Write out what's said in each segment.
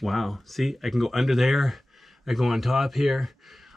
Wow. See, I can go under there. I go on top here.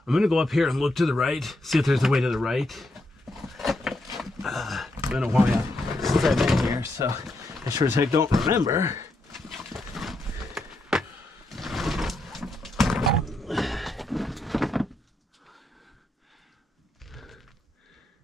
I'm gonna go up here and look to the right, see if there's a way to the right. Uh, it's been a while since I've been here, so I sure as heck don't remember.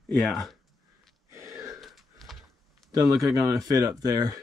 Yeah. Doesn't look like I'm gonna fit up there.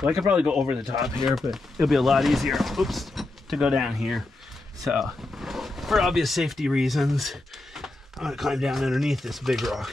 I could probably go over the top here, but it'll be a lot easier, oops, to go down here. So, for obvious safety reasons, I'm gonna climb down underneath this big rock.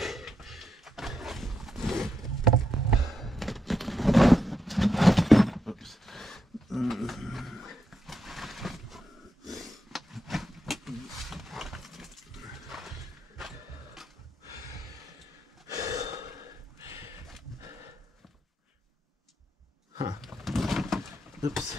Oops.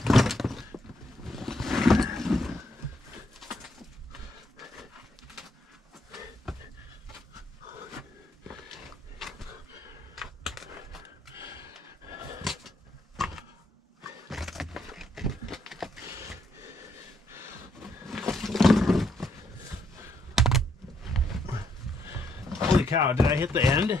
Holy cow, did I hit the end?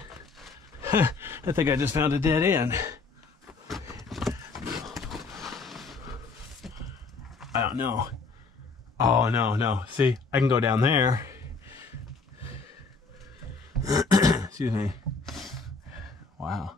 I think I just found a dead end. I don't know. Oh, no, no. See, I can go down there. Excuse me. Wow.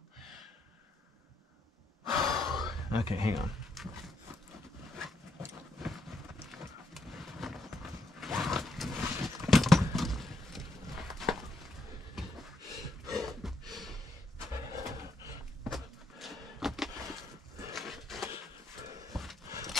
okay, hang on.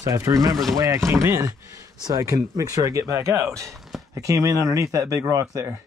I have to remember the way I came in so I can make sure I get back out. I came in underneath that big rock there.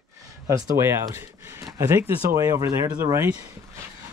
That's the way out. I think this is way over there to the right.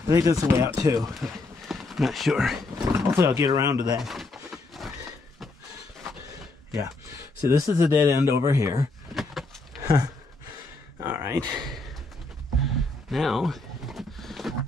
I think that's the way out too. Not sure. Hopefully I'll get around to that. Yeah. So this is a dead end over here. All right. Now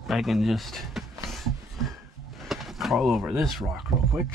I can just crawl over this rock real quick.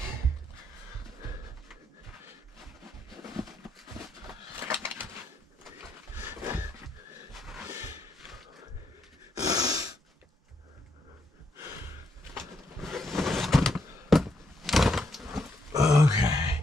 Okay.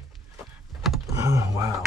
Oh, wow.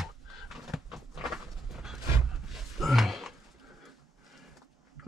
I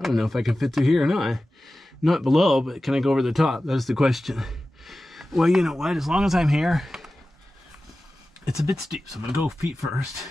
don't know if I can fit through here or not. Not below, but can I go over the top? That's the question. Well, you know what? As long as I'm here, it's a bit steep, so I'm gonna go feet first.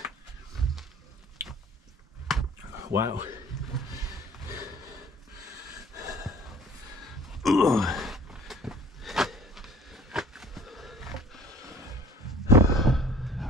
Wow. Ugh.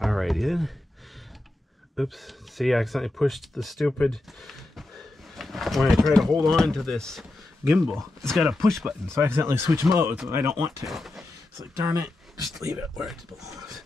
Alrighty then. Oops. See, I accidentally pushed the stupid. When I try to hold on to this gimbal, it's got a push button, so I accidentally switch modes when I don't want to. It's like, darn it, just leave it where it belongs.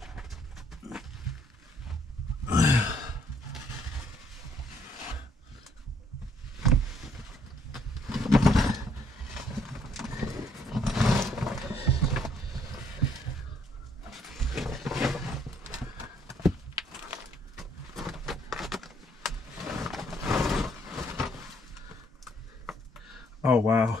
Oh, wow.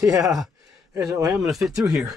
Yeah, there's no way I'm going to fit through here.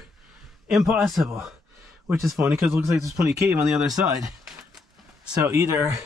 Impossible. Which is funny because it looks like there's plenty of cave on the other side. So either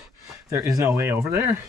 there is no way over there,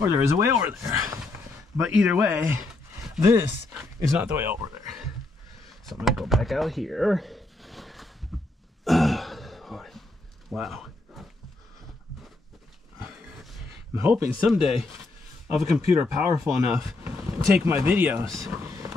or there is a way over there. But either way, this is not the way over there. So I'm going to go back out here. wow. I'm hoping someday I'll have a computer powerful enough take my videos,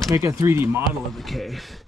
make a 3D model of the cave.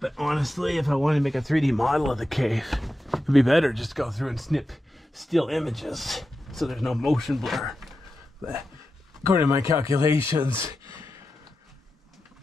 But honestly, if I wanted to make a 3D model of the cave, it'd be better just go through and snip still images so there's no motion blur. But according to my calculations,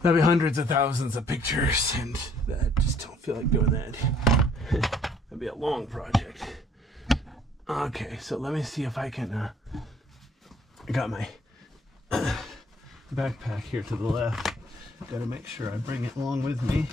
there'll be hundreds of thousands of pictures, and I just don't feel like doing that. That'd be a long project. Okay, so let me see if I can. Uh, I got my backpack here to the left. Gotta make sure I bring it along with me.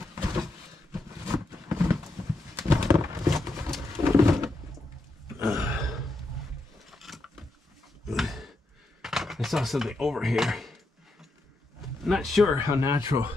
I saw something over here. I'm not sure how natural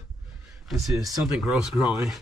this is. Something gross growing.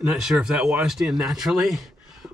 I'm not sure if that washed in naturally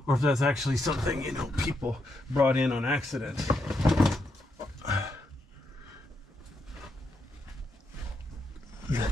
or if that's actually something, you know, people brought in on accident. Okay,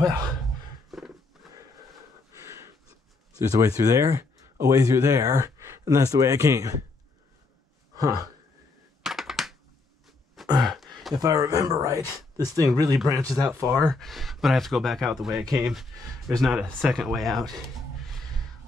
well. There's a way through there, a way through there, and that's the way I came. Huh. If I remember right, this thing really branches out far, but I have to go back out the way I came. There's not a second way out.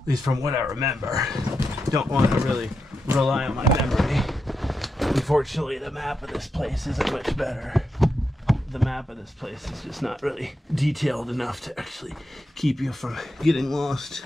At least from what I remember. Don't want to really rely on my memory. Unfortunately, the map of this place isn't much better the map of this place is just not really detailed enough to actually keep you from getting lost.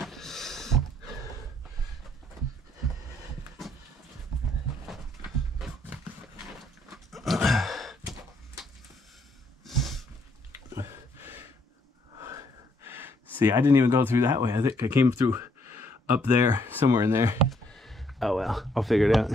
See, I didn't even go through that way. I think I came through up there, somewhere in there. Oh well, I'll figure it out.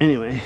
Anyway,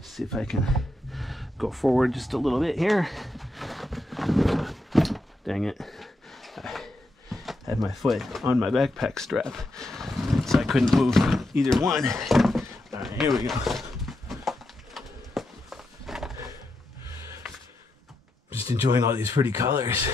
see if I can go forward just a little bit here. Dang it. I had my foot on my backpack strap, so I couldn't move either one. All right, here we go. Enjoying all these pretty colors.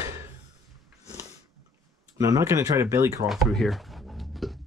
Now, I'm not going to try to belly crawl through here,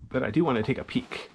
but I do want to take a peek.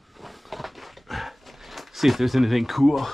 See if there's anything cool.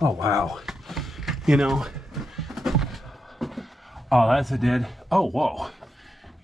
Oh, wow. You know, oh, that's a dead. Oh, whoa.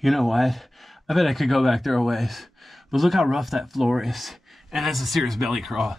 You know what? I bet I could go back there a ways. But look how rough that floor is. And that's a serious belly crawl.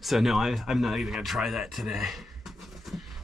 So, no, I, I'm not even to try that today.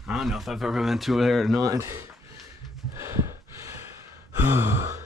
I don't know if I've ever been to there or not.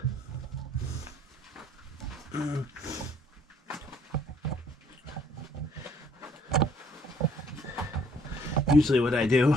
usually what I do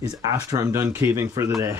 is after I'm done caving for the day,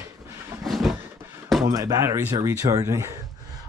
when my batteries are recharging,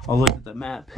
I'll look at the map,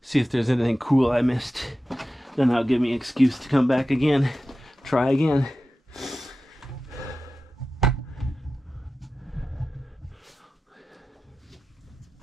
see if there's anything cool I missed. Then that'll give me an excuse to come back again, try again.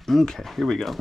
Okay, here we go.